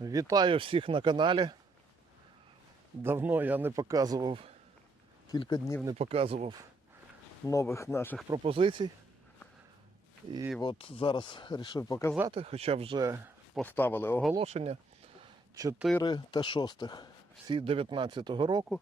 Вітаю всіх на каналі. Давно я не показував, кілька днів не показував нових наших пропозицій. І от зараз вирішив показати, хоча вже поставили оголошення 4 Т6, всі 19-го року.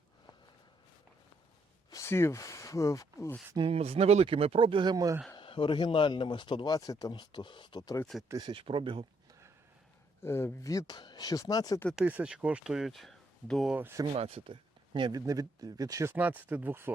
Всі в- в- з- невеликими пробігами, оригінальними 120, там 100, 130 тисяч пробігу. Е, Від 16 тисяч коштують до 17. Ні, від, не від, від 16 200.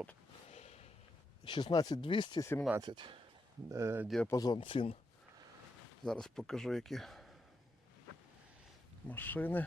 16 200, 17 е, діапазон цін. Зараз покажу, які машини.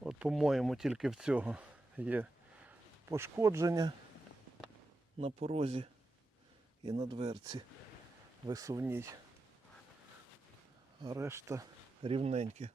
От, по-моєму, тільки в цього є пошкодження на порозі і на дверці висувній. А решта рівненькі.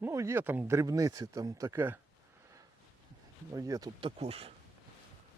Ну, є там дрібниці, там таке. Ну, є тут також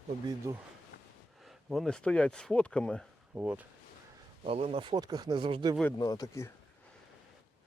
обійду. Вони стоять з фотками, от. але на фотках не завжди видно такі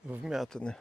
вмятини.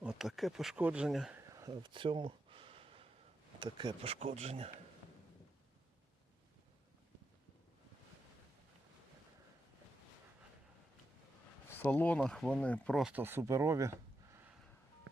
Отаке пошкодження, а в цьому таке пошкодження. Салонах вони просто суперові.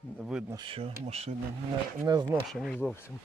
Видно, що машини не, не зношені зовсім.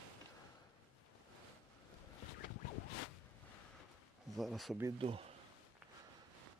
Зараз обійду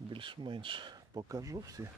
більш-менш покажу всі.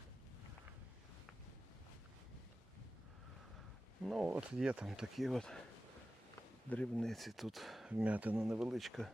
Ну от є там такі от дрібниці тут вмятина невеличка.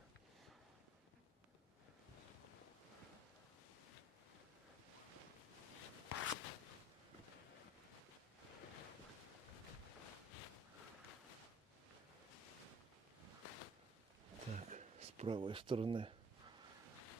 Так, з правої сторони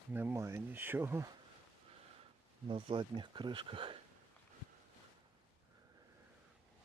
немає нічого на задніх кришках.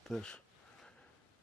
Теж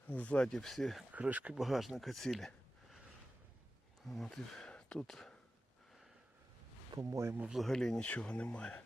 ззаді всі кришки багажника цілі. От і тут, по-моєму, взагалі нічого немає.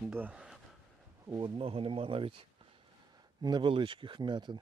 Да. У одного нема навіть невеличких вмятин.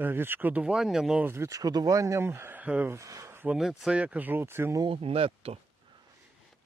Е, Відшкодування, ну з відшкодуванням е, вони це я кажу ціну нетто.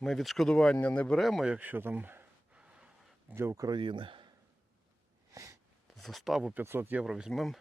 Ми відшкодування не беремо, якщо там для України. Заставу 500 євро візьмемо,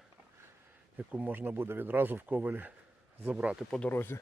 яку можна буде відразу в ковалі забрати по дорозі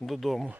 додому.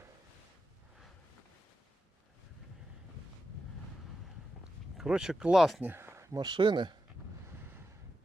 Коротше, класні машини.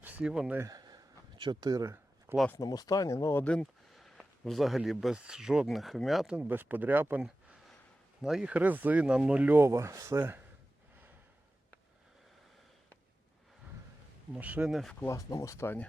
Всі вони чотири в класному стані, ну один взагалі без жодних вмятин, без подряпин. На їх резина нульова, все. Машини в класному стані.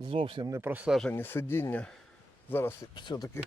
Зовсім не просажені сидіння. Зараз все-таки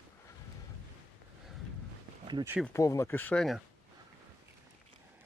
ключів повна кишеня.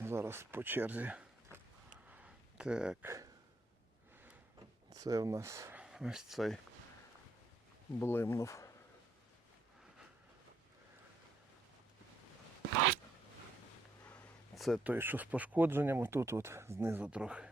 Зараз по черзі. Так. Це в нас ось цей блимнув. Це той, що з пошкодженням, тут от знизу трохи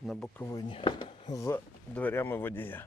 на боковині за дверями водія.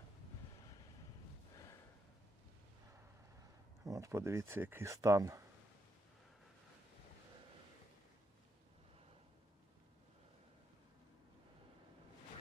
От подивіться, який стан.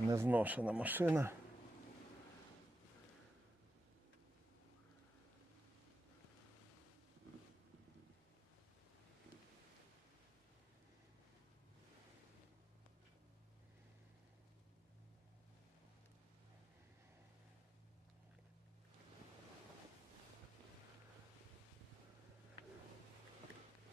Незношена машина.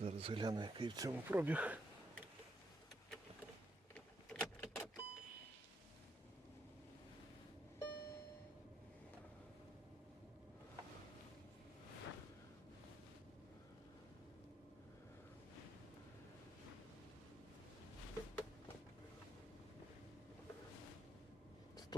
Зараз гляну, який в цьому пробіг.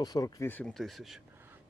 148 тисяч.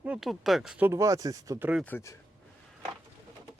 Ну тут так, 120, 130,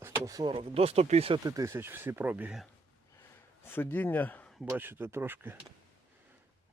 140, до 150 тисяч всі пробіги. Сидіння, бачите, трошки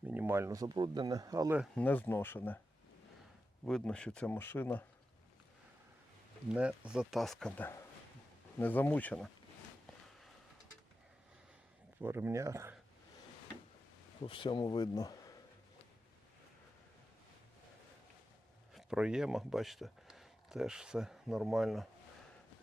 мінімально забруднене, але не зношене. Видно, що ця машина не затаскана, не замучена. По ремнях, по всьому видно. Проємах, бачите, теж все нормально.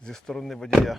Зі сторони водія.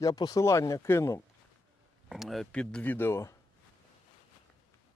Я посилання кину е, під відео.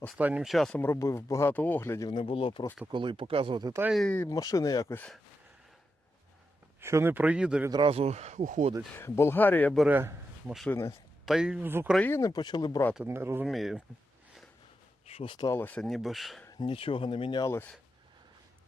Останнім часом робив багато оглядів, не було просто коли показувати. Та й машини якось, що не проїде, відразу уходить. Болгарія бере машини. Та й з України почали брати, не розумію, що сталося, ніби ж нічого не мінялось.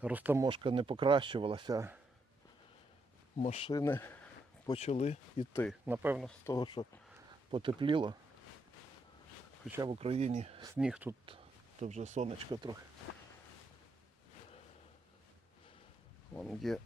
Розтаможка не покращувалася. Машини почали йти. Напевно, з того, що потепліло. Хоча в Україні сніг тут, то вже сонечко трохи. Вон є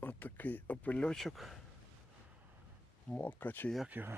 отакий опильочок. Мокка чи як його.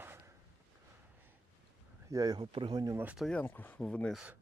Я його пригоню на стоянку вниз.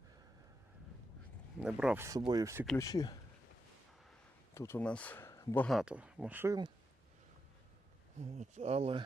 Не брав з собою всі ключі. Тут у нас багато машин. От, але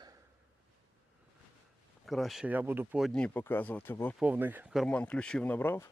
краще я буду по одній показувати, бо повний карман ключів набрав.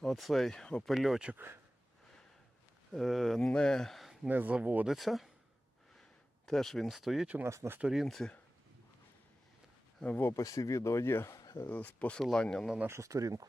Оцей опельочок е, не, не заводиться. Теж він стоїть у нас на сторінці. В описі відео є е, посилання на нашу сторінку.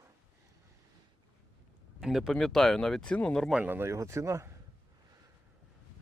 Не пам'ятаю навіть ціну, нормальна на його ціна.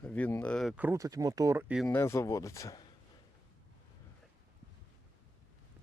Він е, крутить мотор і не заводиться.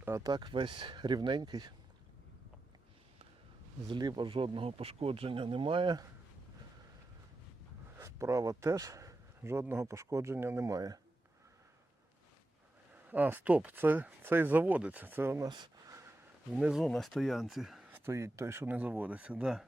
А так весь рівненький. Зліва жодного пошкодження немає. Справа теж жодного пошкодження немає. А, стоп, це, цей заводиться. Це у нас внизу на стоянці стоїть той, що не заводиться. Да.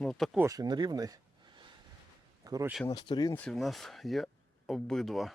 Ну також він рівний. Коротше, на сторінці в нас є обидва.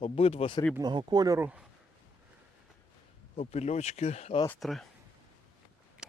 Обидва срібного кольору. Опільочки, астри.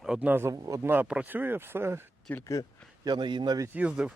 Одна, одна працює, все, тільки я на її навіть їздив.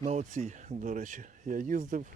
На оцій, до речі, я їздив.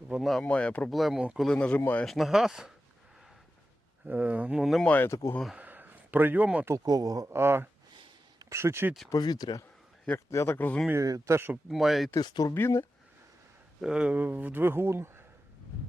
Вона має проблему, коли нажимаєш на газ. Е, ну, немає такого прийому толкового, а пшичить повітря як я так розумію, те, що має йти з турбіни е, в двигун,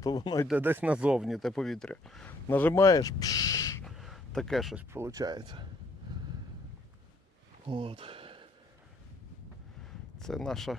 то воно йде десь назовні те повітря. Нажимаєш, пш, таке щось виходить. От. Це наша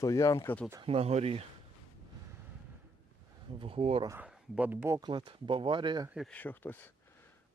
стоянка тут на горі. В горах. Бадбоклет, Баварія, якщо хтось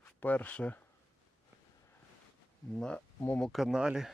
вперше на моєму каналі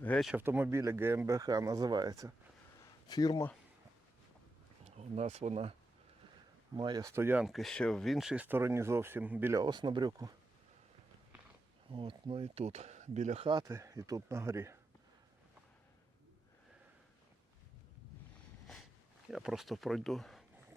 Геч автомобіля ГМБХ називається фірма. У нас вона має стоянки ще в іншій стороні зовсім біля Оснабрюку. От, ну і тут біля хати і тут на горі. Я просто пройду,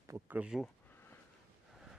покажу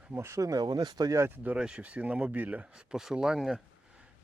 машини, а вони стоять, до речі, всі на мобілі. З посилання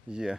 є.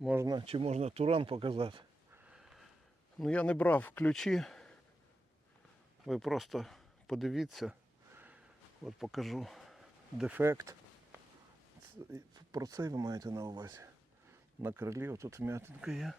Можна, чи можна туран показати. Ну я не брав ключі. Ви просто подивіться. От покажу дефект. Про це ви маєте на увазі. На крилі отут вм'ятинка є.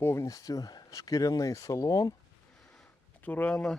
Повністю шкіряний салон Турана.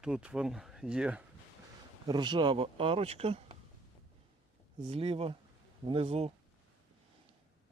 Тут вон є ржава арочка зліва, внизу.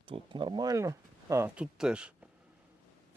Тут нормально. А, тут теж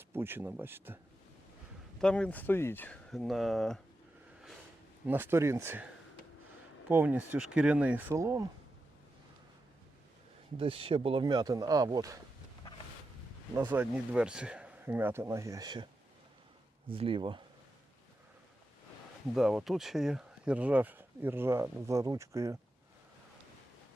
спучено, бачите. Там він стоїть на, на сторінці. Повністю шкіряний салон. Десь ще була вм'ятина. А, от на задній дверці вмятина є ще зліва. Да, отут ще є іржа, іржа за ручкою.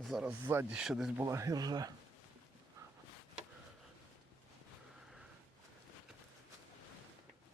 Зараз ззаді ще десь була іржа.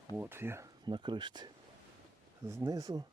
От є на кришці. Знизу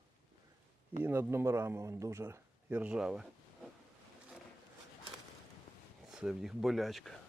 і над номерами вон дуже іржаве. Це в їх болячка.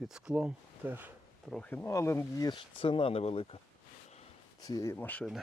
Під склом теж трохи. Ну, але є ж ціна невелика цієї машини.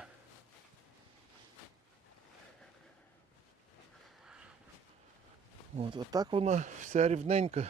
От, а так вона вся рівненька,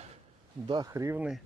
дах рівний.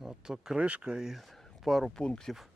От то кришка і пару пунктів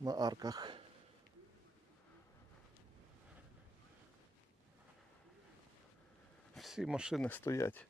на арках. Всі машини стоять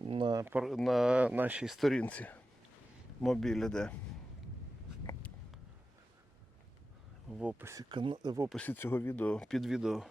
на, на нашій сторінці мобілі, де в описі, в описі цього відео, під відео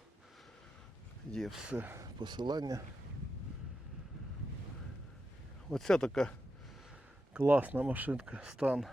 є все посилання. Оця така класна машинка, стан.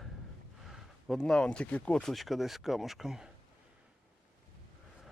Одна вон тільки коцочка десь камушком.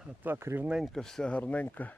А так рівненька, вся гарненька.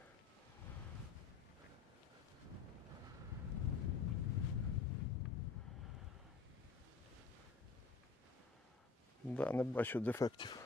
Да, не бачу дефектів.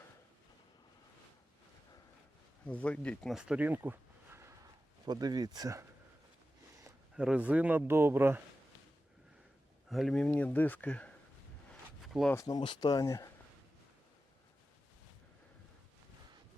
Зайдіть на сторінку, подивіться. Резина добра, гальмівні диски в класному стані.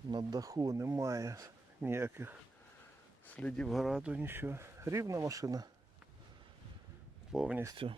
На даху немає ніяких слідів граду, нічого. Рівна машина повністю.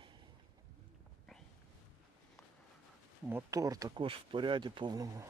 Мотор також в поряді повному.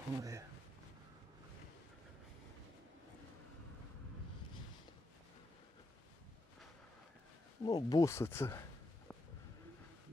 Ну, буси це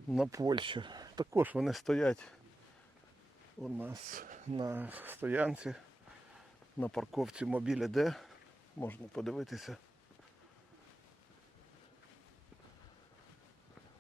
на Польщу. Також вони стоять у нас на стоянці, на парковці мобілі Д. Можна подивитися.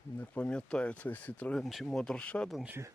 Не пам'ятаю, це Citroen чи Motor Shadow, чи,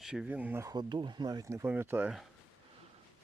чи він на ходу, навіть не пам'ятаю.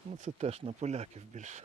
Ну це теж на поляків більше.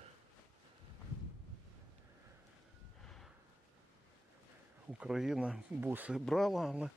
Україна буси брала, але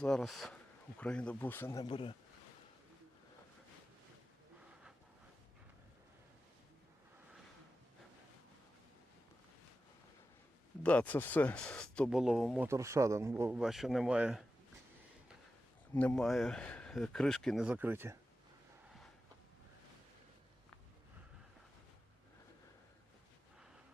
зараз Україна буси не бере. Да, це все стоболово моторшадан, бо бачу немає, немає кришки не закриті.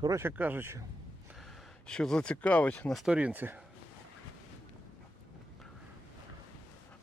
Коротше кажучи, що зацікавить на сторінці.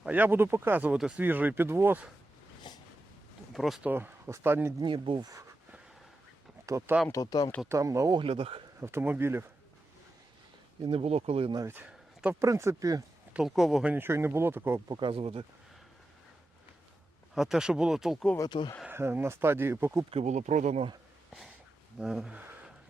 А я буду показувати свіжий підвоз. Просто останні дні був то там, то там, то там на оглядах автомобілів. І не було коли навіть. Та в принципі толкового нічого й не було такого показувати. А те, що було толкове, то е, на стадії покупки було продано е,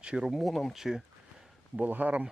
чи румунам, чи болгарам.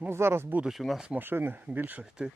Ну, зараз будуть у нас машини більше йти.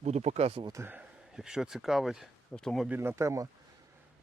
Буду показувати. Якщо цікавить автомобільна тема,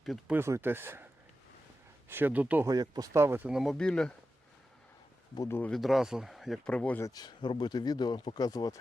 підписуйтесь ще до того, як поставити на мобілі. Буду відразу, як привозять, робити відео, показувати.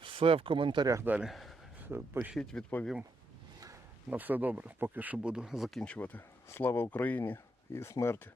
Все в коментарях далі. Пишіть, відповім. На все добре, поки що буду закінчувати. Слава Україні і смерті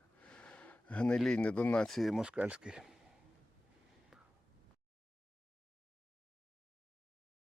гнилій недонації москальській.